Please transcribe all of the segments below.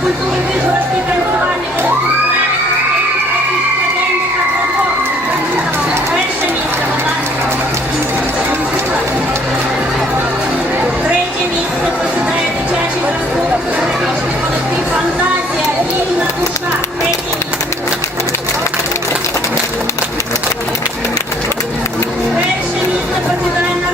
культури вишивашки танцювання.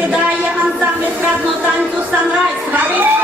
Розкидає ансамбль естрадного танцю Санрайз. Валить